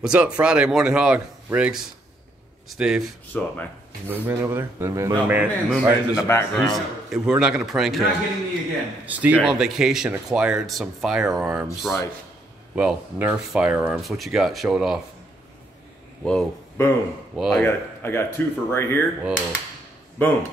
What's up, Friday morning hog? Riggs, Steve, What's up, man? Moonman over there. Moonman. Moon Man, Moon Man's in the background. We're not going to prank You're not getting me again. Steve Okay. on vacation acquired some firearms. That's right. Well, Nerf firearms. What you got? Show it off. Whoa, Boom. Whoa. I got I got two for right here. whoa, Boom.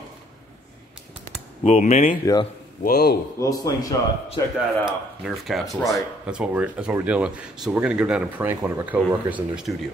Little mini. yeah, whoa. Little slingshot. Check that out. Nerf capsules. right. That's what we're that's what we're dealing with. So we're gonna go down and prank one of our coworkers in their studio.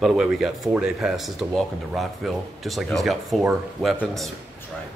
By the way, we got four day passes to Welcome to Rockville, just like he's got four weapons.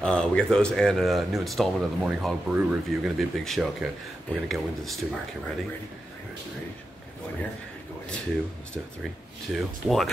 Uh, we got those and a new installment of the Morning Hog Brew review. Going to be a big show. Okay, we're gonna go into the studio. Okay, ready? Ready? Ready? Go in here. Two. Let's do it. Three, two, one.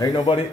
Ain't nobody.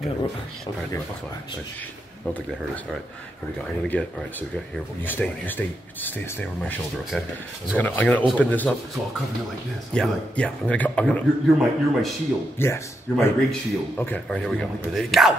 Okay, all right, no, that's fine. All right, shh. I don't think they hurt us. All right, here we go. I'm gonna get. All right, so we got here. You stay. You stay. Stay. Stay over my shoulder. Okay. I'm gonna. I'm gonna open this up. So I'll cover you like this. I'll Yeah. like, Yeah. I'm gonna go. I'm gonna. You're, you're my you're my shield. Yes. You're my rig shield. Okay. All right. Here we go. Ready? Go.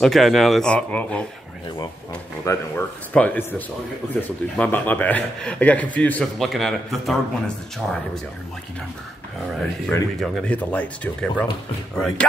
Okay. Now that's Oh, well, well. Okay, well, well, well, that didn't work. probably it's this one. It's this one, dude. My, my, my bad. I got confused because I'm looking at it. The third one is the charm. here we go. Your lucky number. All right. Here we go. I'm gonna hit the lights too. Okay, bro. All right. Go.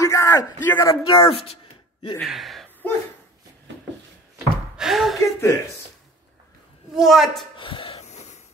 You got. You got him nerfed. What? I don't get this. What?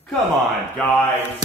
Come on, guys.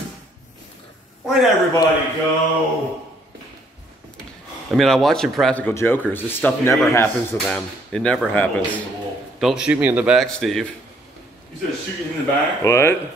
Where'd everybody go? I mean, I watch Impractical Jokers. This stuff never happens to them. It never happens. Don't shoot me in the back, Steve. You said shooting in the back? What?